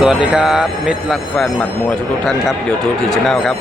สวัสดีครับ มิตรรักแฟนหมัดมวยทุกๆท่านครับยูทูบทีชแนลครับ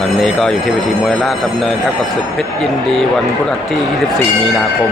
วันนี้ก็อยู่ที่เวทีมวยราชดำเนินครับกับศึกเพชรยินดีวันพฤหัสที่ 24 มีนาคม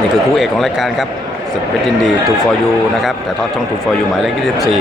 นี่คือคู่เอกของรายการครับศึกเพชรยินดี2 for you นะครับแต่ทอดช่อง2 for you หมายเลข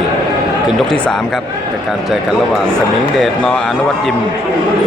24 ขึ้นยกที่ 3 ครับเป็นการเจอกันระหว่างสมิงเดชนออนุวัตยิม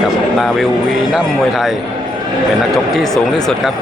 กับนาวิววีนัมมวยไทย เป็นนักชกที่สูงที่สุดครับ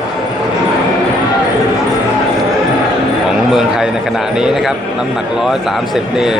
เมืองไทยในขณะนี้นะครับ น้ำหนัก 130นี่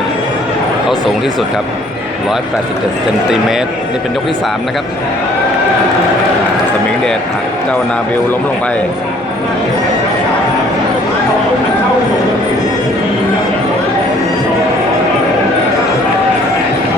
เขาสูงที่สุดครับ 187เซนติเมตรนี่เป็นยกที่ 3 นะครับ สมิงเดชหักเจ้านาบิลล้มลงไป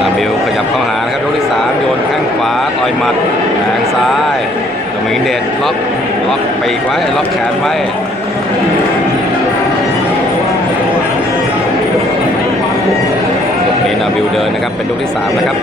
นาบิลขยับเข้าหานะครับยกที่ 3 โยนแข้งขวาต่อยหมัดแทงซ้ายสมิงเดชล็อกล็อกไปีกไว้ล็อกแขนไว้ิวเดินนะครับ เป็นยกที่ 3 นะครับ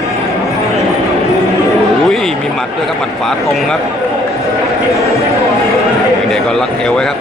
อุ้ยมีหมัดด้วยครับหมัดขวาตรงครับเด็กก็รัดเอวไว้ครับ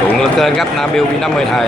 สูงเหลือเกินครับนาบิววีนัมมวยไทย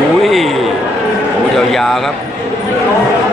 อุ้ยโอ้ยาวๆครับ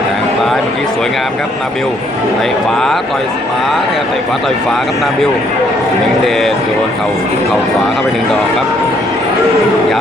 แทงซ้ายเมื่อกี้สวยงามครับนาบิลเตะขวาต่อยขวาเนี่ยเตะขวาต่อยขวาครับนาบิลหนึ่งเดชโยนเข่าเข่าขวาเข้าไปหนึ่งดอกครับ ย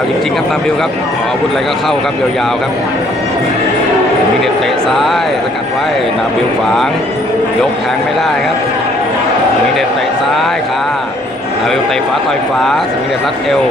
าวจริงๆครับนาบิลครับอาวุธอะไรก็เข้าครับยาวๆครับหนึ่งเดเตะซ้ายสกัดไว้นาบิลขวาง ยกแทงไม่ได้ครับหนึ่งเดเตะซ้ายคานาบิลเตะขวาต่อยขวาหนึ่งเดรัดเอว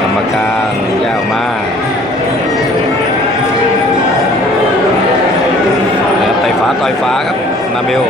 กรรมการแยกออกมานะไต่ฝาต่อยฝาครับนาเบล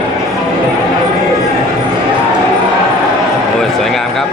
โอ้ยสวยงามครับ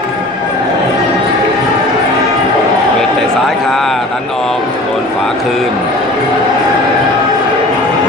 เบ็ดเตะซ้ายคาดันออกโดนฝาคืน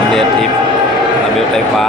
เด็ดทิปนาเบลเตะฝา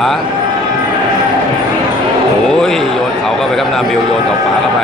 โอ้ยโยนเขาเข้าไปครับนาเบลโยนเขาฝาเข้าไป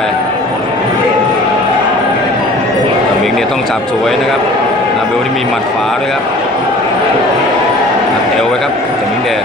นาเบลเนี่ยต้องจับสวยนะครับนาเบลนี่มีหมัดฝาด้วยครับอัดเอวไว้ครับสมิงเดช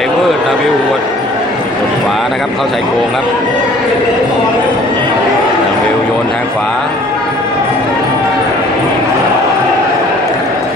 สมิงเวิร์นาบิวหัวดขวานะครับเข้าชายโครงครับนาบิวโยนทางขวา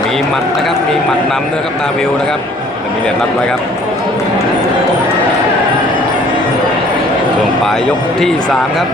มีหมัดนะครับมีหมัดนำด้วยครับนาบิวนะครับสมิงเดชรับไว้ครับช่วงปลายยกที่ 3 ครับ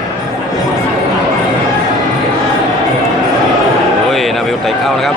โอ้ยนาวิลเตะเข้านะครับ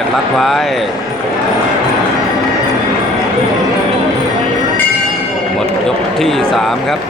หนึ่งเด็ดรัดไว้หมดยกที่3ครับ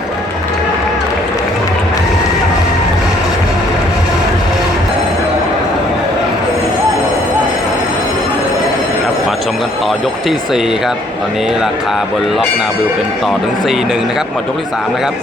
ครับมาชมกันต่อยกที่ 4 ครับ ตอนนี้ราคาบนล็อกนาวิวเป็นต่อถึง 4-1 นะครับ หมดยกที่ 3 นะครับ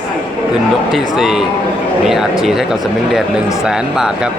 ขึ้นยกที่ 4 มีอัดฉีดให้กับสมิงเดช1 0 0 0 0แบาทครับ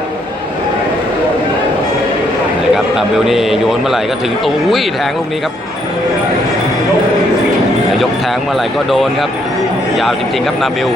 นะครับนาวิวนี่โยนเมื่อไหร่ก็ถึงตัวอุ้ยแทงลูกนี้ครับยกแทงเมื่อไหร่ก็โดนครับ ยาวจริง ๆ ครับนาบิว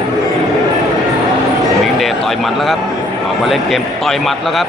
สมิงเดต่อยหมัดแล้วครับ ออกมาเล่นเกมต่อยหมัดแล้วครับ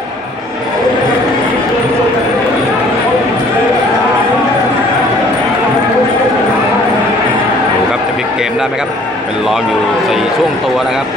ดูครับจะพลิกเกมได้ไหมครับ เป็นรองอยู่สี่ช่วงตัวนะครับ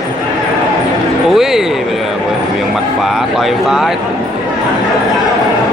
อุ้ยเวียงหมัดขวาต่อยซ้าย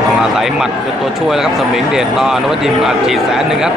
ต้องอาศัยหมัดเป็นตัวช่วยแล้วครับสมิงเดชนอนุวัติมอัดฉีดแสนหนึ่งครับ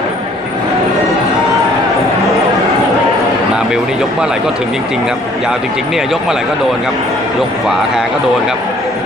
นาเบลนี่ยกเมื่อไหร่ก็ถึงจริง ๆ ครับ ยาวจริง ๆ เนี่ยยกเมื่อไหร่ก็โดนครับ ยกขวาแทงก็โดนครับ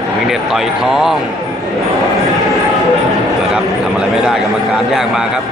สมิงเดชต่อยท้องนะครับทำอะไรไม่ได้กรรมการแยกมาครับ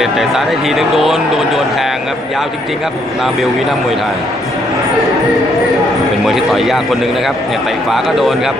เด็ดแต่ซ้ายได้ทีนึงโดนโดนโยนแทงครับยาวจริง ๆ ครับนาเบลวีนัมมวยไทย เป็นมวยที่ต่อยยากคนหนึ่งนะครับเนี่ยเตะขวาก็โดนครับ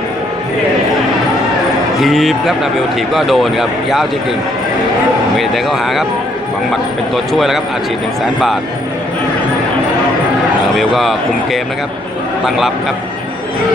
ถีบครับนาเบลถีบก็โดนครับยาวจริงๆมีเด็ดเข้าหาครับหวังหมัดเป็นตัวช่วยแล้วครับอาชีพหนึ่งแสนบาทนาเบลก็คุมเกมนะครับตั้งรับครับ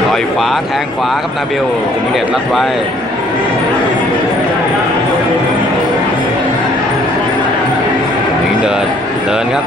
ต่อยขวาแทงขวาครับนาเบลถึงเด็ดรัดไว้ งเดินเดินครับ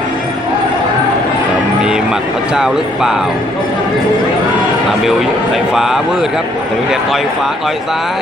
จะมีหมัดพระเจ้าหรือเปล่านาบิลใส่ฟ้าวืดครับถึงเด็ดต่อยฟ้าต่อยซ้าย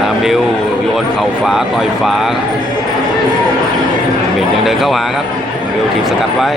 นาบิลโยนเข่าฝาต่อยฝาเบียดยังเดินเข้าหาครับนาบิลถีบสกัดไว้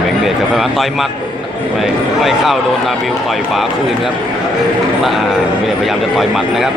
เมงเดชกับไฟฟ้าต่อยหมัด ไม่ไม่เข้าโดนนาบิวต่อยฝาคืนครับนาเมงเดชพยายามจะต่อยหมัดนะครับ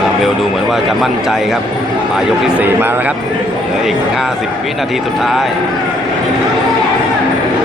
นาบิวดูเหมือนว่าจะมั่นใจครับปลายยกที่ 4 มาแล้วครับเหลืออีก 50 วินาทีสุดท้าย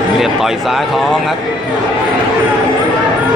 เมงเดต่อยซ้ายท้องครับ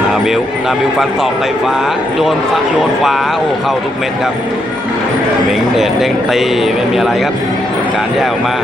นาบิวนาบิวฟันตอกไต่ฟ้าโยนฟ้าโยนขวาโอ้เข้าทุกเม็ดครับเหมิงเดชเด้งตีไม่มีอะไรครับ การแยกออกมา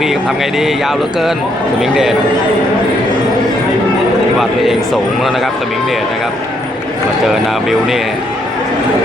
พี่ทำไงดียาวเหลือเกินสมิงเดชที่ว่าตัวเองสูงแล้วนะครับสมิงเดชนะครับ มาเจอนาบิลนี่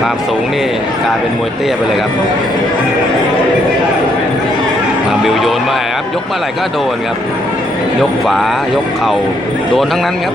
ความสูงนี่กลายเป็นมวยเตี้ยไปเลยครับนาบิลโยนมาครับ ยกมื่อไหร่ก็โดนครับ ยกฝายกเข่าโดนทั้งนั้นครับ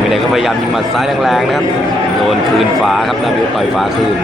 มีเดชก็พยายามยิงหมัดซ้ายแรงๆนะครับ โดนคืนฝาครับนาบิวต่อยฝาคืน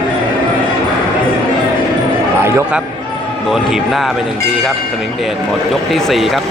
หลายยกครับ โดนถีบหน้าไปหนึ่งทีครับสมิงเดชหมดยกที่ 4 ครับ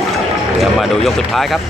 เดี๋ยวมาดูยกสุดท้ายครับ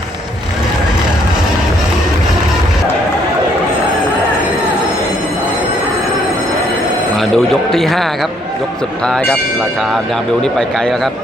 มาดูยกที่ 5 ครับ ยกสุดท้ายครับ ราคายาบิวนี่ไปไกลแล้วครับ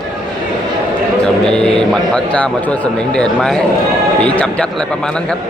จะมีหมัดพระเจ้ามาช่วยสมิงเดชไหมผีจับยัดอะไรประมาณนั้นครับ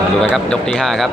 มาดูกันครับยกที่ 5 ครับ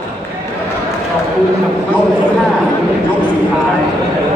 ยกที่5ยกสุดท้าย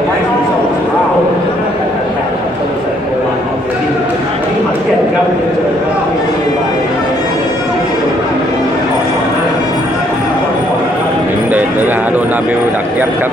ไว้ที่ มิงเดชเดินหาโดนนาบิลดักแยบครับ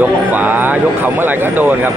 ยกขวายกเข่าเมื่อไหร่ก็โดนครับ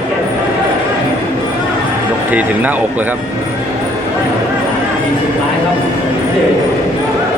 ยกทีถึงหน้าอกเลยครับ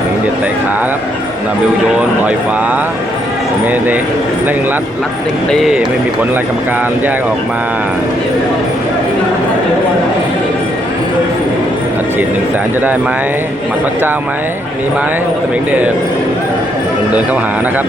หมิงเดชเตะขาครับนาบิลโยนต่อยขวา เมเดเร่งรัดรัดเด้งตีไม่มีผลอะไรกรรมการแยกออกมาอัดฉีดหนึ่งแสนจะได้ไหมหมัดพระเจ้าไหมมีไหมสมิงเดชคงเดินเข้าหานะครับ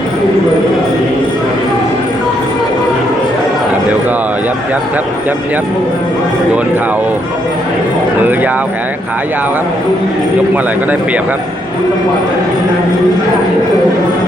นาบิลก็ยับยับยับยับยับโยนเข่ามือยาวแขนขายาวครับ ยกมื่อไหร่ก็ได้เปรียบครับ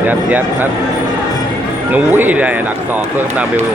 ยับยับครับ นุ้ยได้ดักศอกเพื่อนาบิล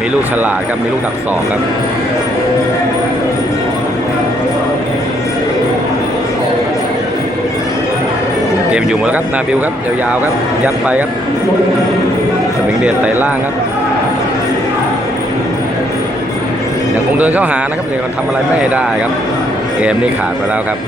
มีลูกฉลาดครับมีลูกดักศอกครับเกมอยู่หมดแล้วครับนาบิลครับยาวๆครับ ยับไปครับสมิงเดชไต่ล่างครับยังคงเดินเข้าหานะครับยังทำอะไรไม่ได้ครับ เกมนี้ขาดไปแล้วครับ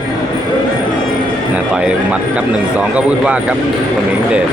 นะต่อยหมัดครับหนึ่งสองก็วืดว่าครับสมิงเดช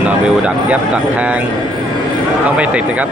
นนาบิลดักยับดักแทงเข้าไม่ติดนะครับ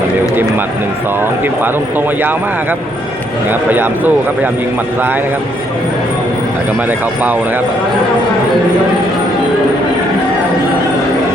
นาบิลจิ้มหมัดหนึ่งสองจิ้มฝาตรงๆมายาวมากครับนะครับพยายามสู้ครับพยายามยิงหมัดซ้ายนะครับ แต่ก็ไม่ได้เข้าเป้านะครับ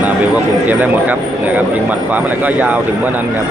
นาบิลก็คุมเกมได้หมดครับนี่ยครับยิงหมัดขวาเมื่อไหร่ก็ยาวถึงเมื่อนั้นครับ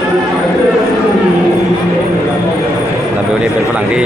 นาบิลนี่ยเป็นฝรั่งที่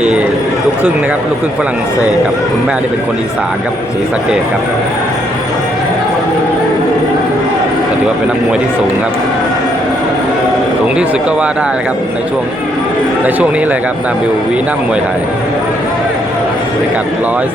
ลูกครึ่งนะครับลูกครึ่งฝรั่งเศสกับคุณแม่นี่เป็นคนอีสานครับศรีสะเกดครับก็ถือว่าเป็นนักมวยที่สูงครับ สูงที่สุดก็ว่าได้นะครับในช่วงในช่วงนี้เลยครับนาบิลวีนัมมวยไทยพิกัด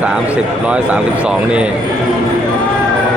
130 132 นี่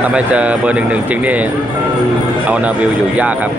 ถ้าไม่เจอเบอร์หนึ่งหนึ่งจริงนี่เอานาบิลอยู่ยากครับ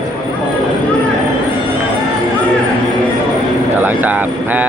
หลังจากแพ้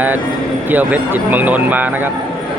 เกี่ยวเพชรจิตเมืองนนท์มานะครับ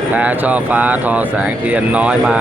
แพ้ช่อฟ้าทอแสงเทียนน้อยมา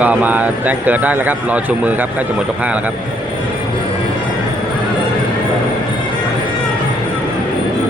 ก็มาแจ้งเกิดได้แล้วครับ รอชูมือครับใกล้จะหมดยกห้าแล้วครับ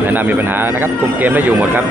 แนะนำมีปัญหานะครับคุมเกมได้อยู่หมดครับ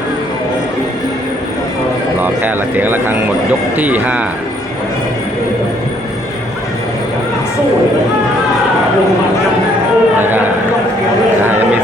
รอแค่ละเสียงละครั้งหมดยกที่ห้า แล้วก็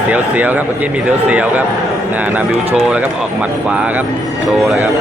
เสียวๆครับเมื่อกี้มีเสียวๆครับนะนาบิวโชว์แล้วครับออกหมัดขวาครับโชว์เลยครับ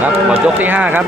ครับหมดยกที่ 5 ครับ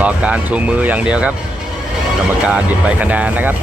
รอการชูมืออย่างเดียวครับ กรรมการหยิบไปคะแนนนะครับ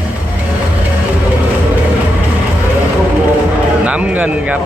น้ำเงินครับ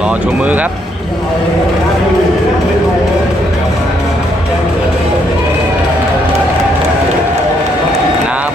รอชูมือครับ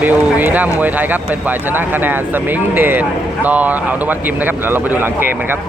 บิววีนัมมวยไทยครับ เป็นฝ่ายชนะคะแนนสมิงเดชต่อเอานวัตยิมนะครับเดี๋ยวเราไปดูหลังเกมกันครับ